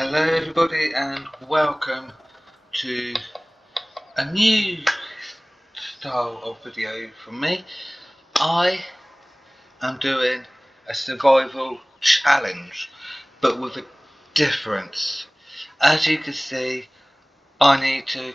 Hello everybody and welcome to a new style of video from me. I am doing a survival challenge but with a difference. As you can see I need to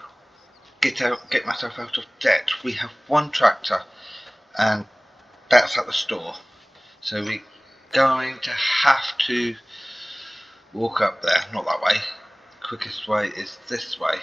get out get myself out of debt. We have one tractor and that's at the store. So we're going to have to walk up there, not that way. Quickest way is this way.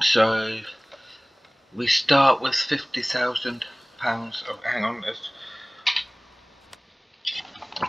So we start with fifty thousand pounds. Oh, hang on, let's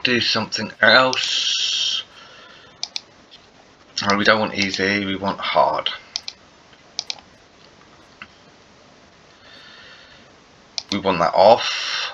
do something else. Oh, we don't want easy, we want hard. We want that off.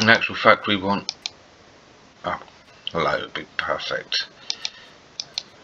In actual fact, we want oh, low would be perfect.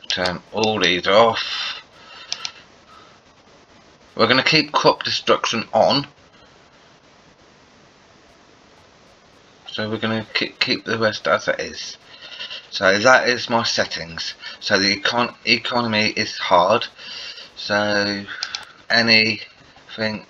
Turn all these off. We're going to keep crop destruction on. So we're going to keep, keep the rest as it is. So that is my settings. So the econ economy is hard. So any think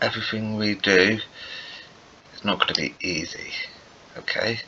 everything we do is not going to be easy okay?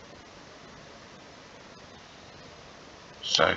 So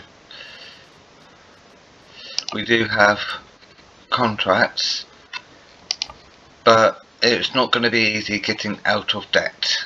we do have contracts but it's not going to be easy getting out of debt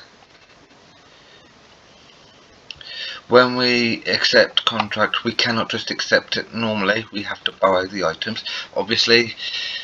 when we accept contract we cannot just accept it normally. We have to buy the items obviously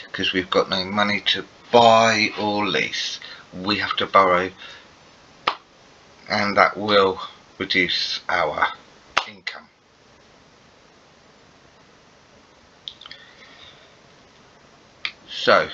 because we've got no money to buy or lease. We have to borrow and that will reduce our income. So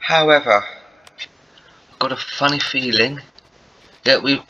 however got a funny feeling that we've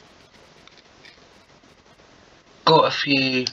got a few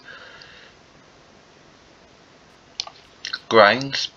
grains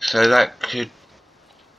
so that could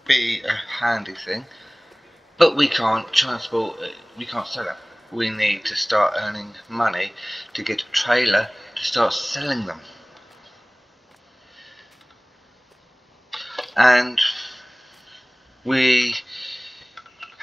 be a handy thing. But we can't transport we can't sell them. We need to start earning money to get a trailer to start selling them. And we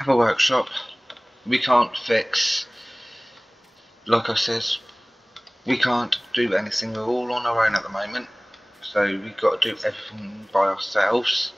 have a workshop. We can't fix, like I says, we can't do anything. We're all on our own at the moment. So we've got to do everything by ourselves.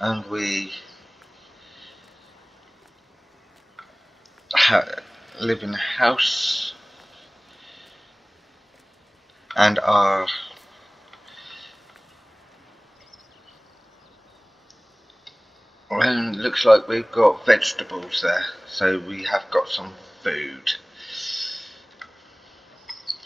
And we live in a house and are And looks like we've got vegetables there, so we have got some food.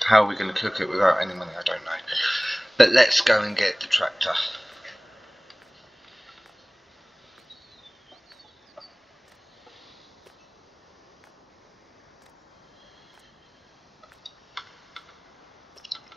How are we going to cook it without any money, I don't know. But let's go and get the tractor.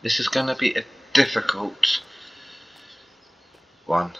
This is going to be a difficult one.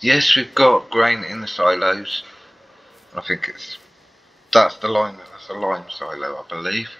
Yes, we've got grain in the silos. I think it's that's the lime. That's a lime silo, I believe.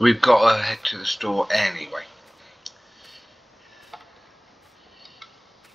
We've got to head to the store anyway.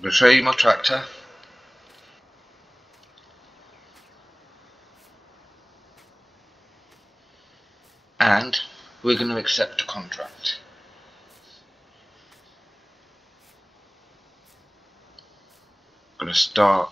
I'll show you my tractor. And we're going to accept a contract. going to start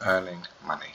earning money.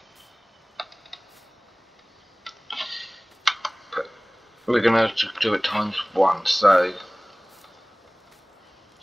We're going to have to do it times one so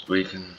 we can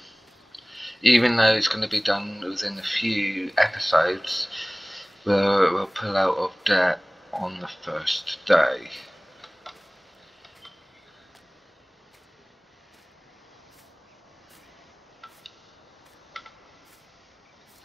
even though it's going to be done within a few episodes we'll, we'll pull out of debt on the first day.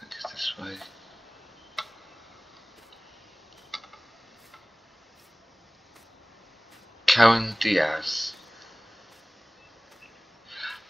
I guess this way. Karen Diaz.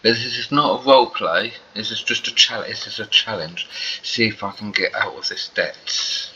This is not a role play. This is just a challenge. This is a challenge. See if I can get out of this debt.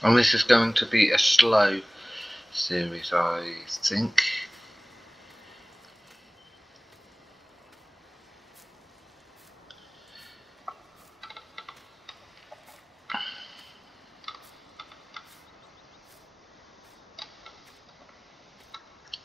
And this is going to be a slow series, I think.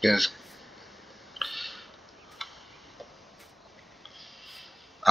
Yes.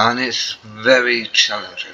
And it's very challenging.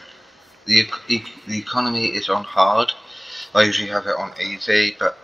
The, e the economy is on hard. I usually have it on easy, but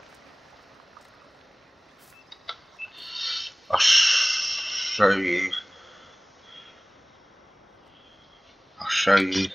I'll show you. I'll show you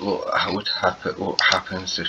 what would happen. What happens if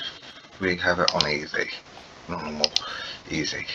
we have it on easy, normal, easy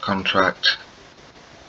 contract.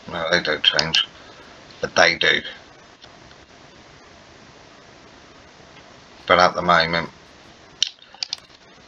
Well, they don't change, but they do. But at the moment,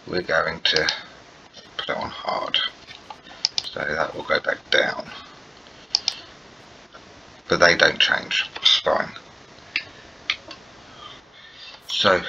we're going to put it on hard. So that will go back down. But they don't change. It's fine. So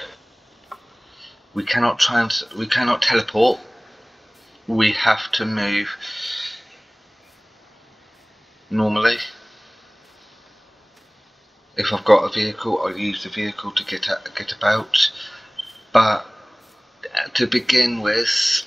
we cannot trans we cannot teleport. We have to move normally. If I've got a vehicle, I use the vehicle to get get about. But to begin with,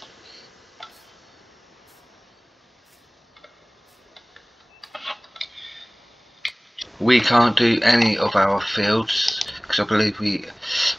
we can't do any of our fields because I believe we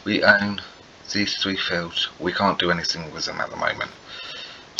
we own these three fields. We can't do anything with them at the moment.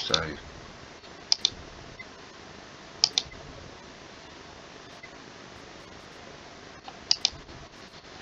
So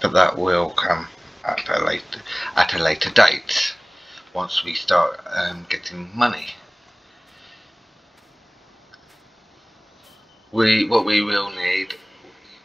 but that will come at a later at a later date once we start um, getting money. We what we will need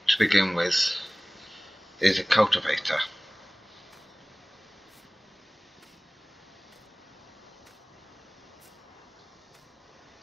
to begin with is a cultivator.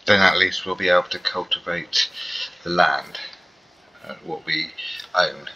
Then at least we'll be able to cultivate the land, uh, what we own.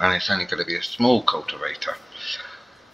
And it's only going to be a small cultivator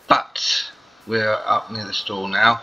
but we're up near the store now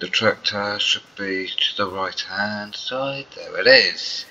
The tractor should be to the right hand side. There it is.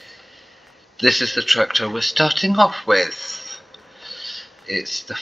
This is the tractor we're starting off with. It's the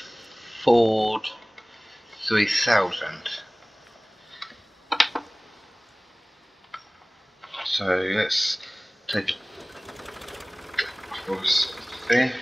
Ford 3000. So let's take a horse there.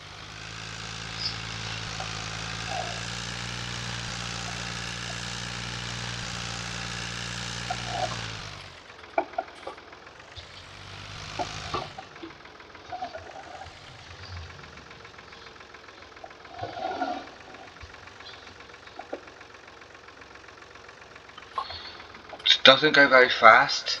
Doesn't go very fast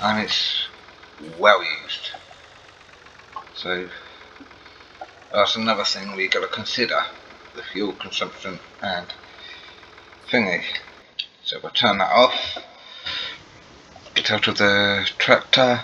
and it's well used. So that's another thing we've got to consider the fuel consumption and thingy. So we'll turn that off get out of the tractor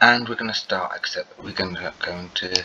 and we're going to start except we're going to going to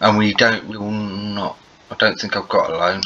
and we don't we will not I don't think I've got a loan.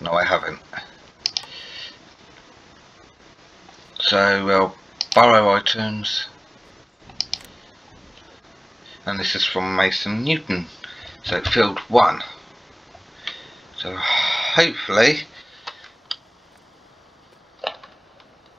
No I haven't So we'll borrow items and this is from Mason Newton so field 1 so hopefully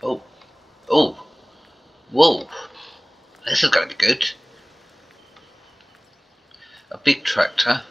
oh oh Whoa, this is going to be good. A big tractor.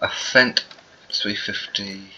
A Fendt 350.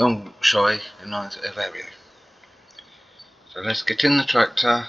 Oh, sorry, a nice Vario. So let's get in the tractor.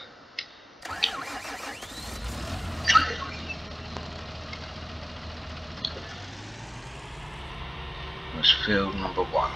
That's field number one.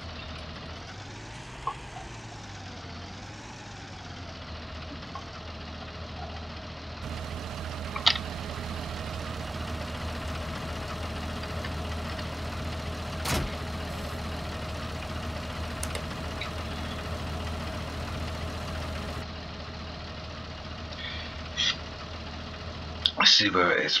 Let's see where it is.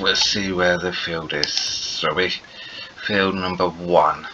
Let's see where the field is. Sorry. Field number one.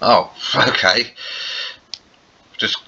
Oh, okay. Just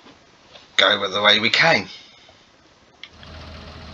go with the way we came.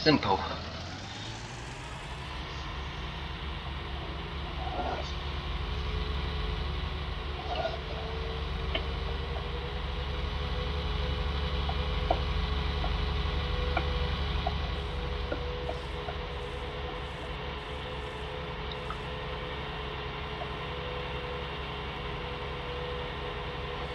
Simple.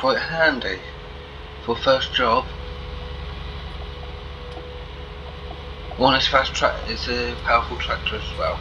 Quite handy for first job. One is fast track is a powerful tractor as well.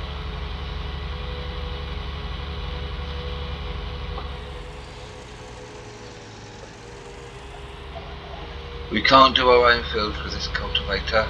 We can't do our own fields with this cultivator.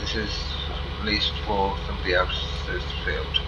This is leased for somebody else's field.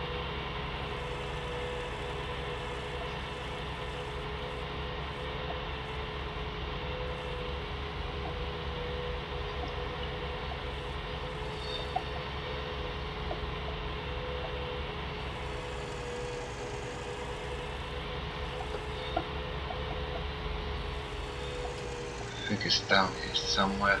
I think it's down here somewhere.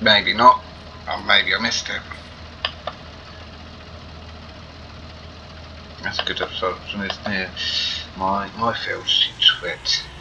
Maybe not, or maybe I missed it. That's a good absorption, isn't it? My, my field seems wet.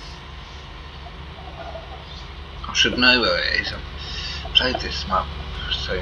Should know where it is. I've played this map so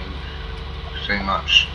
so much.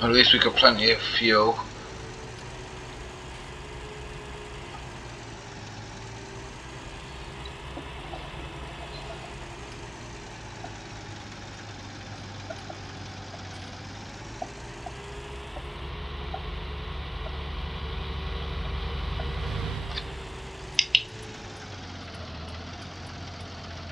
At least we got plenty of fuel.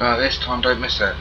Uh, this time don't miss it.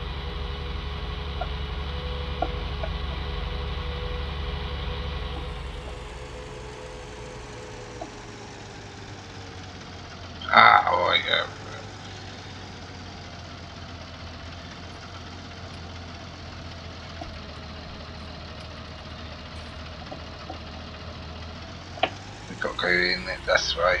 it? That's right.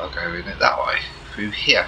I'll go in it that way, through here.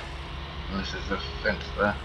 And this is the fence there.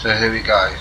So here we go.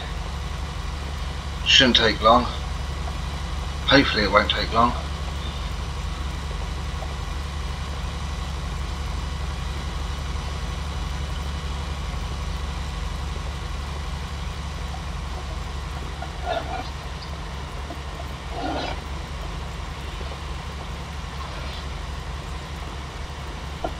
Shouldn't take long. Hopefully it won't take long.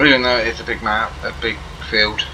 Even though it's a big map, a big field.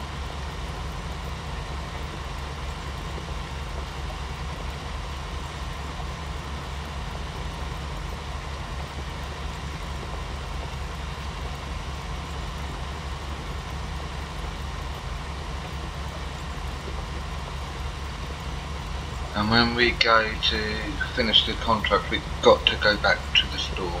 And when we go to finish the contract, we've got to go back to the store.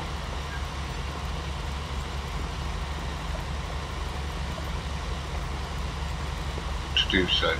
Do so.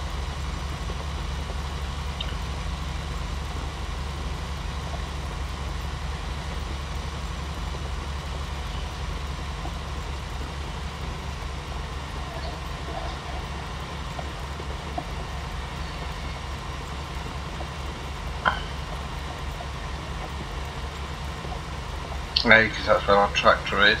A, because that's where our tractor is,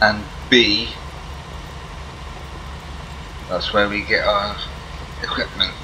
and B, that's where we get our equipment.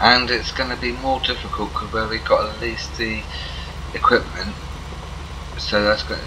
And it's going to be more difficult because where we've got at least the equipment. So that's going,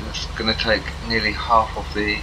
to take nearly half of the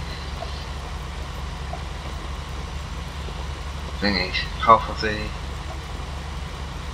thingy, half of the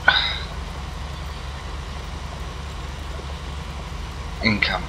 income.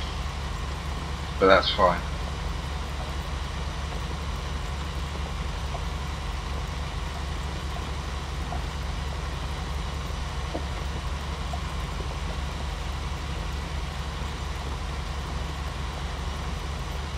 But that's fine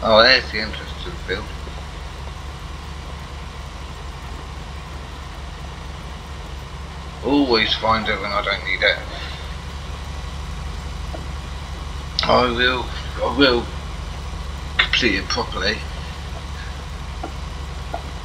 Oh, there's the entrance to the field. Always find it when I don't need it. I will, I will complete it properly.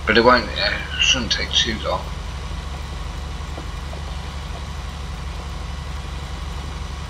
But it won't, it shouldn't take too long.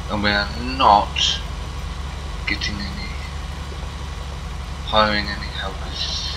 And we are not getting any hiring any helpers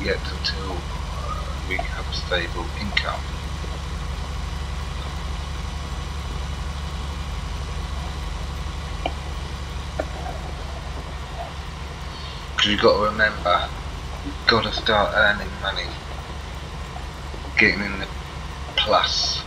yet until uh, we have a stable income. Because you've got to remember, you've got to start earning money, getting in the plus.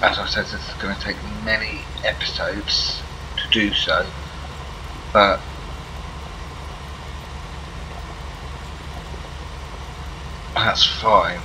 As I said, this is going to take many episodes to do so, but that's fine.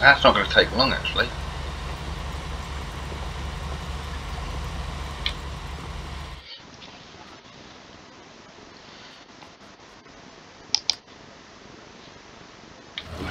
That's not going to take long actually.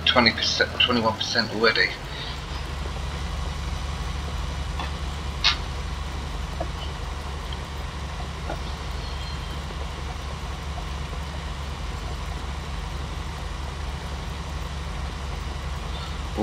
Twenty percent, twenty-one percent already.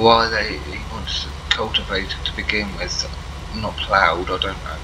Why they he wants cultivated to begin with, not ploughed, I don't know.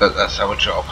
But that's our job.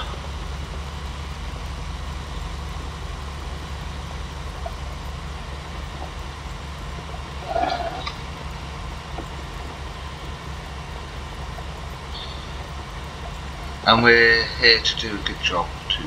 And we're here to do a good job too.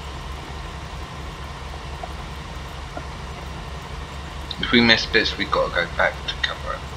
If we miss bits, we've got to go back to cover it.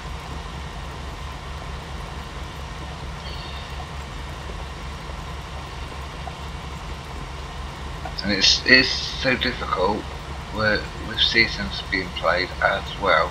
And it's it's so difficult with, with seasons being played as well.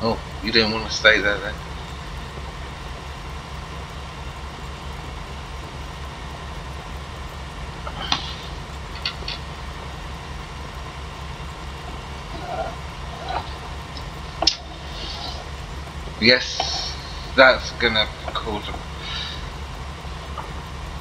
Oh, you didn't want to stay there then? Yes, that's gonna cause a,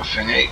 a thingy.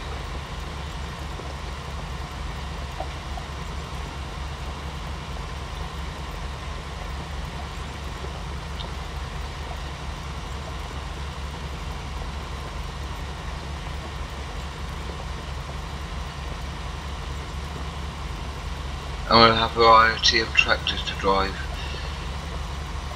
And we'll have a variety of tractors to drive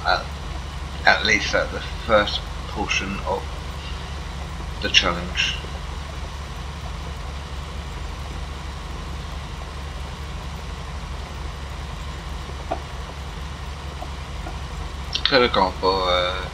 at, at least at the first portion of the challenge. Could have gone for a,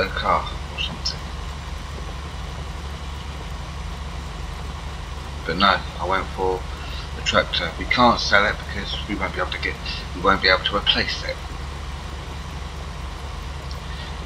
a car or something. But no, I went for the tractor. We can't sell it because we won't be able to get, we won't be able to replace it.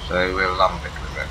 So we'll lump it with it.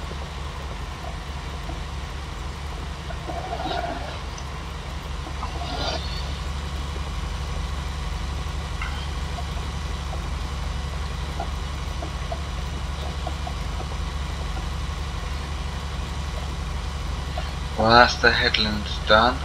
Well, that's the headlands done.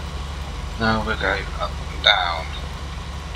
Now we go up and down.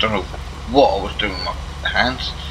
I don't know what I was doing with my hands.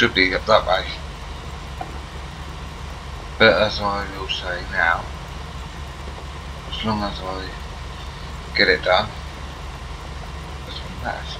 Should be up that way. But as I will say now, as long as I get it done, that's what matters.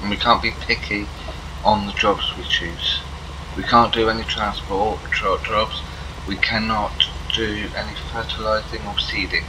and we can't be picky on the jobs we choose. We can't do any transport jobs. We cannot do any fertilizing or seeding.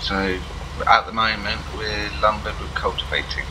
So at the moment we're lumbered with cultivating.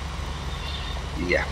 Yeah.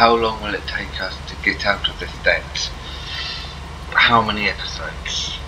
How long will it take us to get out of this debt? How many episodes?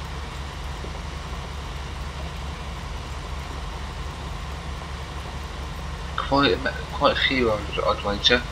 Quite a, quite a few, I'd, I'd wager.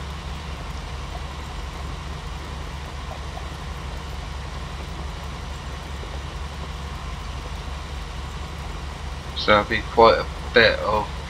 So there'll be quite a bit of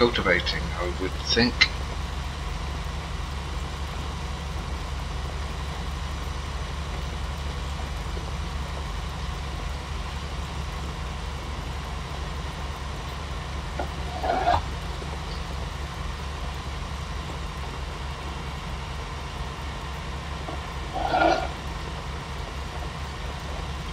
cultivating, I would think.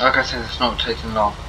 Like I said, it's not taking long.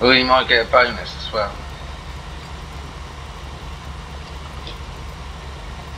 Well, you might get a bonus as well.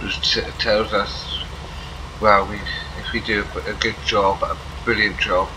Just tells us, well, we if we do a good job, a brilliant job,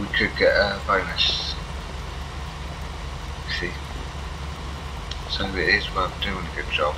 we could get a bonus. See, so it is worth doing a good job.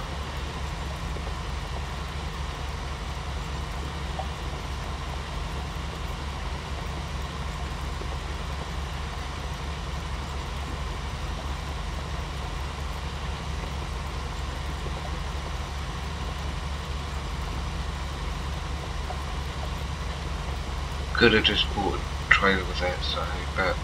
Could have just bought a trailer with it, so, but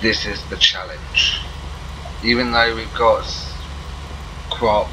this is the challenge. Even though we've got crop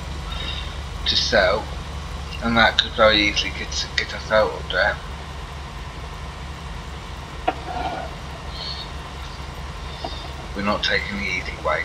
to sell, and that could very easily get, get us out of there. We're not taking the easy way.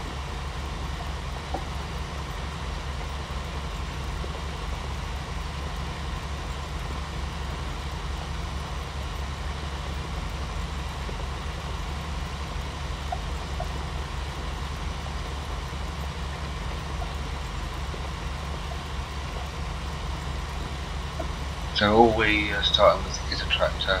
So all we uh, are starting with is a tractor.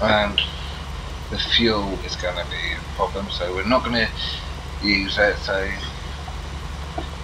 And the fuel is going to be a problem, so we're not going to use it, so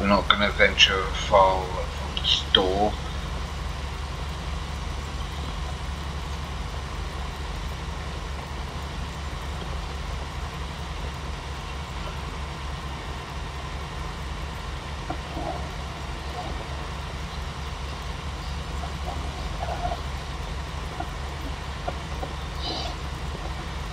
we're not going to venture far from the store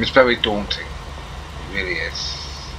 It's very daunting. It really is.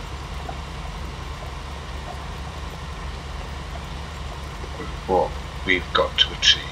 With what we've got to achieve.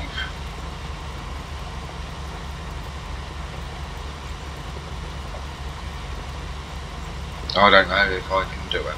I don't know if I can do it.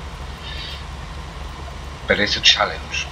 But it's a challenge.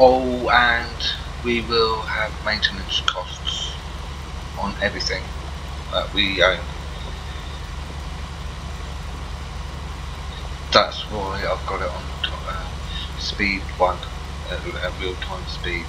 Oh, and we will have maintenance costs on everything that we own. That's why I've got it on uh, speed 1, uh, real time speed,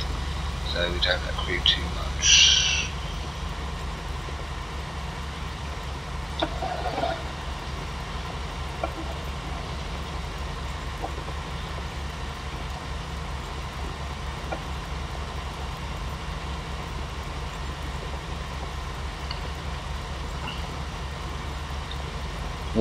so we don't accrue too much.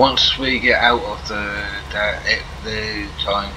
Once we get out of the that it, the time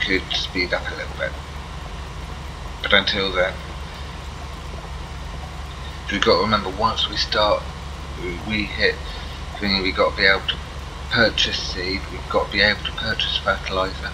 could speed up a little bit but until then we've got to remember once we start we hit thing we've got to be able to purchase seed, we've got to be able to purchase fertilizer,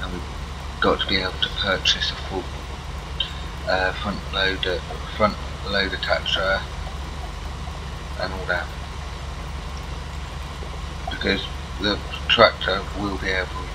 and we've got to be able to purchase a full uh, front loader, front load attacher, and all that. Because the tractor will be able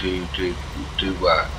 to do do work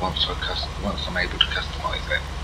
once I once I'm able to customize it.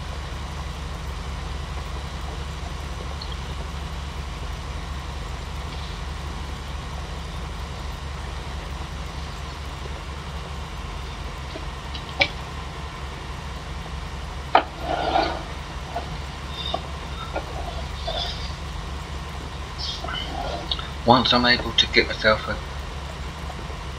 Once I'm able to get myself a,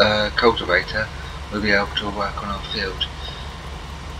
a cultivator, we'll be able to work on our field.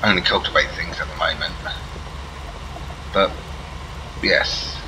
I only cultivate things at the moment. But, yes.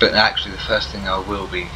But actually the first thing I will be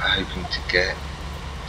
hoping to get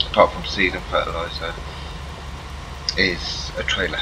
apart from seed and fertilizer, is a trailer.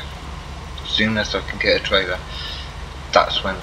As soon as I can get a trailer, that's when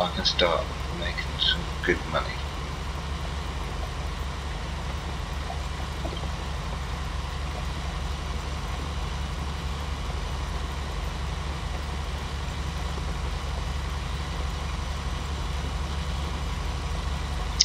I can start making some good money.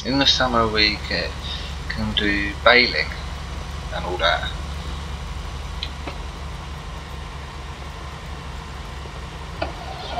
In the summer we get can do baling and all that.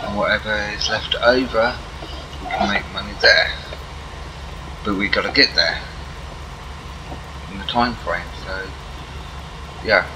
And whatever is left over, we can make money there. But we gotta get there in the time frame, so yeah.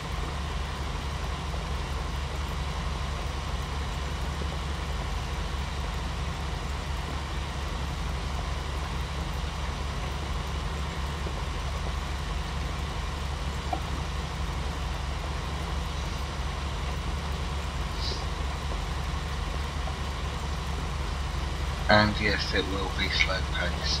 and yes it will be slow paced.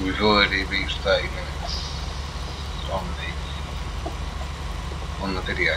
We've already reached 30 minutes on the on the video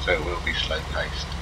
so it will be slow paced.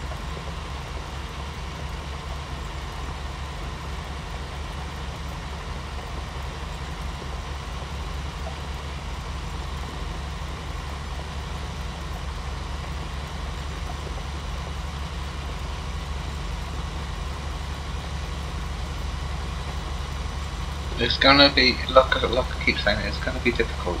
It's gonna be like like I keep saying, it's gonna be difficult.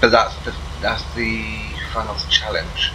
But that's the that's the fun of the challenge.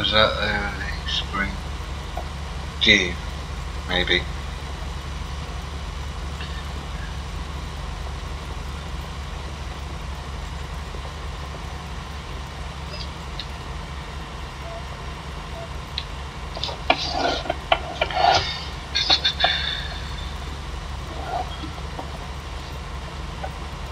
Was that early spring? June, maybe.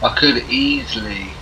I could easily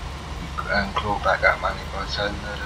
um, claw back that money by selling the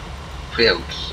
fields.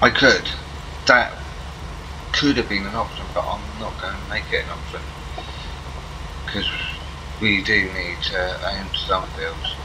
I could. That could have been an option, but I'm not going to make it an option. Because we do need to own some fields.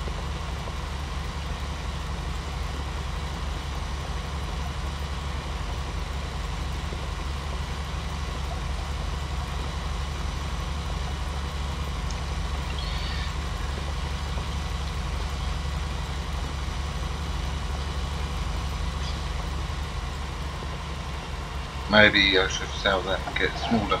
Maybe I should sell that and get smaller,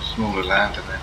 smaller land and then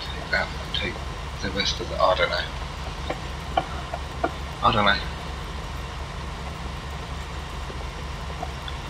take that and take the rest of the, I don't know. I don't know.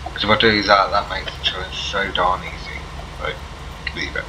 Because if I do that, that makes the challenge so darn easy. Right, leave it.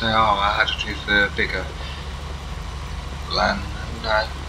Say, oh, I had to choose the bigger land.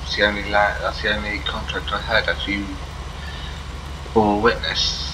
It's the only land. That's the only contract I had you bore witness.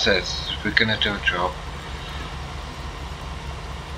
Said, if we're gonna do a job,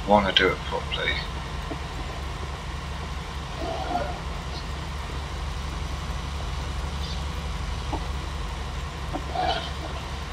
wanna do it properly.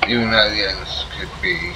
Even though the ends could be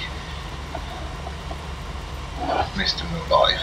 missed in life.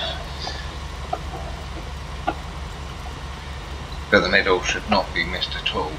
But the middle should not be missed at all.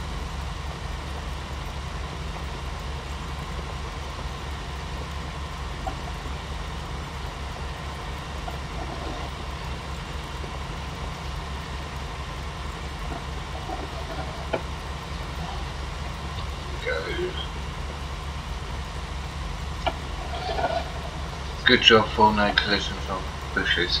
Good job for no collisions on bushes.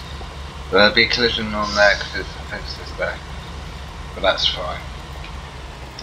There'll be a collision on there because there's fences there. But that's fine.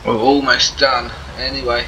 We're almost done anyway.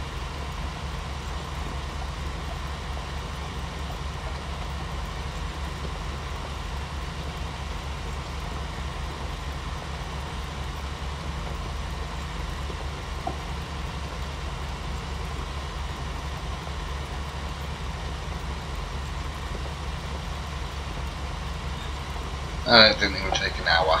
Uh, it didn't even take an hour.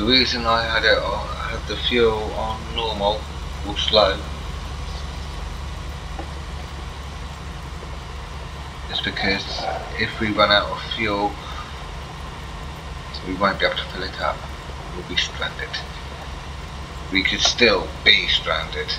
The reason I had it on, had the fuel on normal or slow is because if we run out of fuel we won't be able to fill it up. We'll be stranded. We could still be stranded.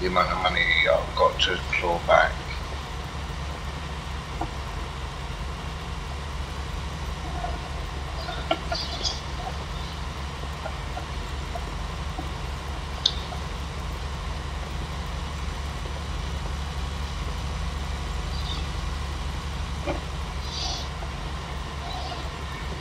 The amount of money I've got to claw back.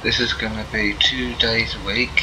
This is going to be two days a week,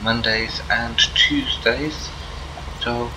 Mondays and Tuesdays. So,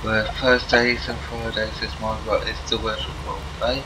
where Thursdays and Fridays is my is the work role play.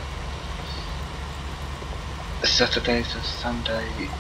Saturdays and Sundays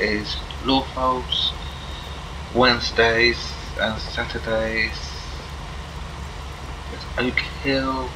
is law. Wednesdays and Saturdays is Oak Hill.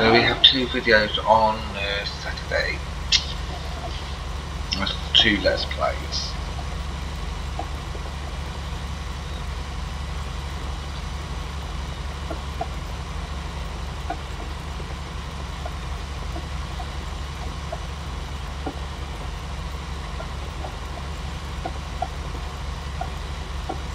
So we have two videos on uh, Saturday. Two Let's Plays.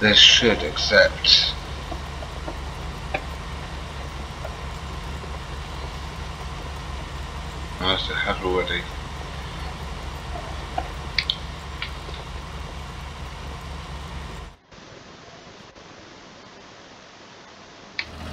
This should accept. Unless it has already.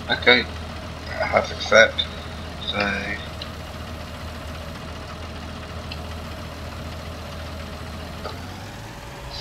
Okay, I have accept.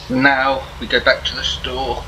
So now we go back to the store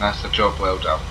That's the job well done.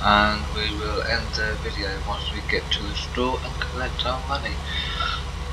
And we will end the video once we get to the store and collect our money.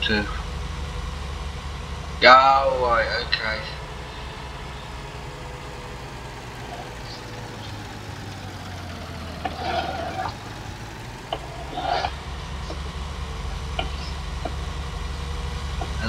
To... Oh, right, okay.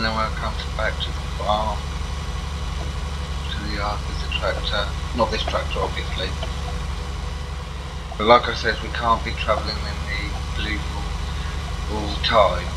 and then we'll come back to the farm, to the yard with the tractor, not this tractor obviously, but like I said we can't be travelling in the blue all, all the time.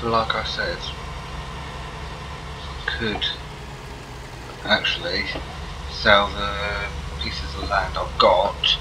But like I said, could actually sell the pieces of land I've got.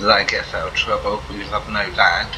That gets out of trouble. Because I've no land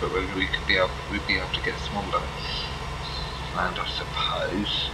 but we could be able we'd be able to get smaller land I suppose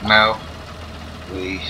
now we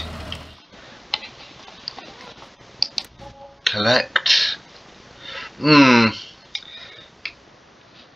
collect. Hmm.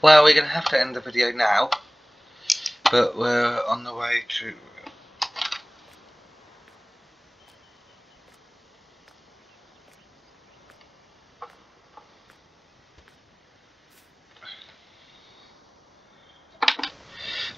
Well, we're going to have to end the video now, but we're on the way to.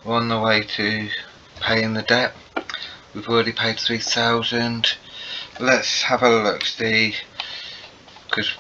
We're on the way to paying the debt. We've already paid 3,000. Let's have a look, see, because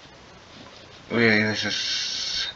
really this is,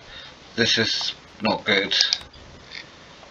this is not good.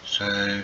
So,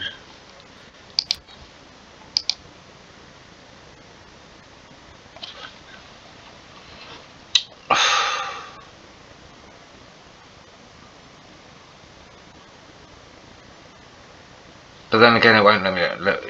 But then again, it won't let me.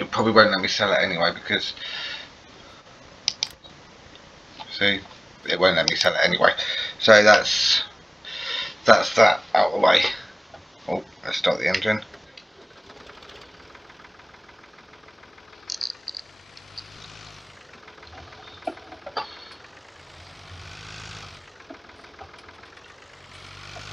It probably won't let me sell it anyway because. See, it won't let me sell it anyway. So that's that's that out of the way. Let's start the engine.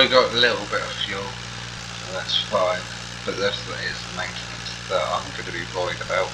We got a little bit of fuel, so that's fine. But this is the maintenance that I'm going to be worried about.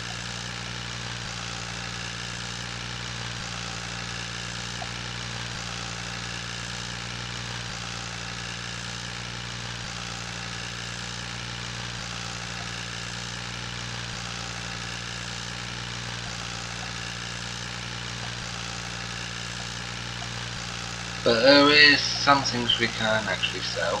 But there is some things we can actually sell.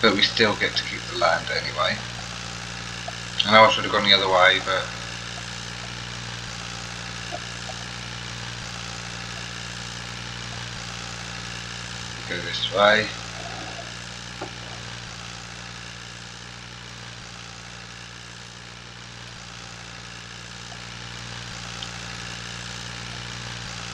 But we still get to keep the land anyway. I know I should have gone the other way, but go this way.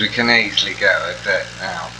We can easily get of debt now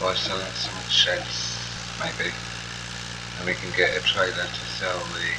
by selling some sheds, maybe. And we can get a trailer to sell the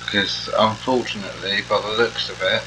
because unfortunately by the looks of it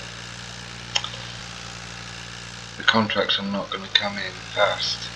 the contracts are not going to come in fast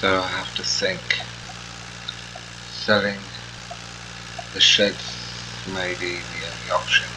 so I have to think selling the sheds may be the only option.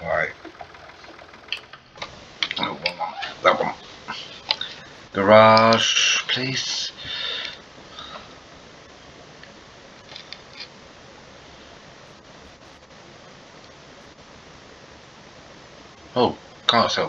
Right. Oh, one more. That one. Garage, please. Oh, We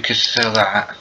could sell that.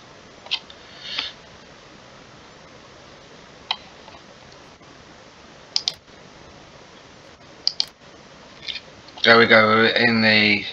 There we go, in the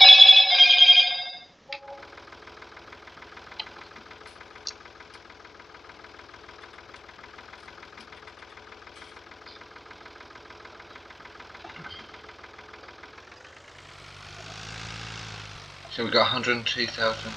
we got £102,000.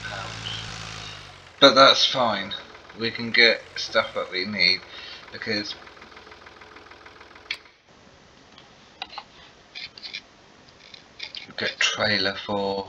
But that's fine. We can get stuff that we need because we get trailer for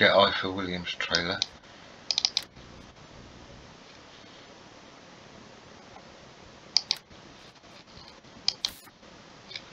get Williams trailer.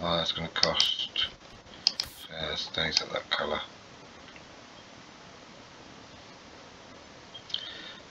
Oh, that's going to cost. Yeah, it stays at that colour.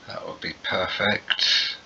That would be perfect.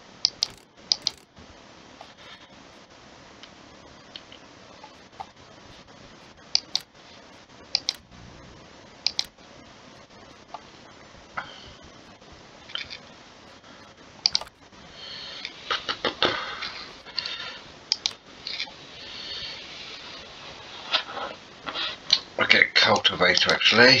Actually.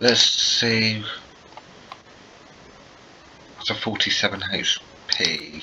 Let's see. It's a 47 HP.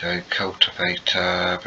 So cultivator.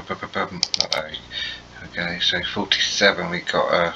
Okay, so 47 we got a.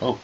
Oh.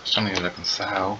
It's only 11 thou.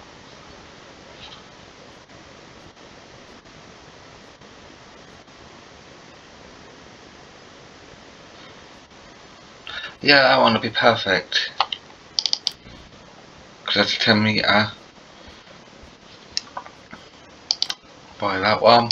Yeah, I want to be perfect. Because that's 10 meter. Uh, buy that one.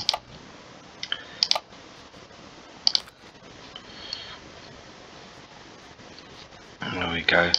There we go.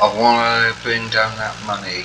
I want bring down that money.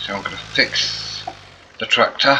So I'm going to fix the tractor.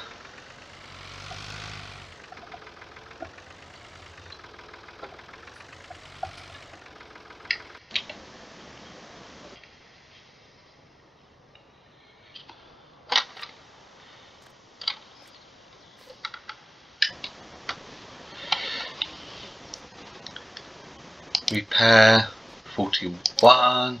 Repair 41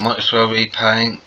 might as well repaint.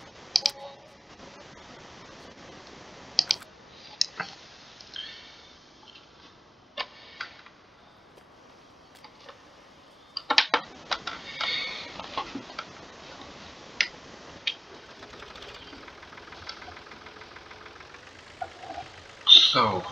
So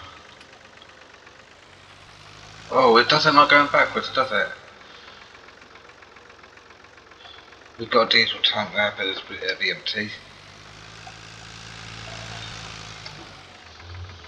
oh it doesn't not going backwards does it We've got a diesel tank there, but it's pretty empty.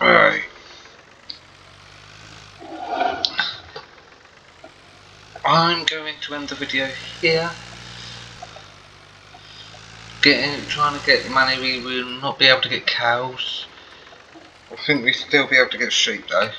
Right. I'm going to end the video here. Getting, trying to get money, we will not be able to get cows. I think we still be able to get sheep though.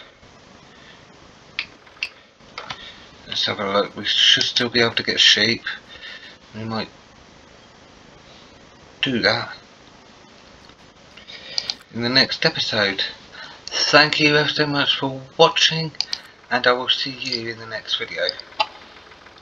Let's have a look, we should still be able to get sheep we might do that in the next episode. Thank you so much for watching and I will see you in the next video.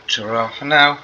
Ta for now.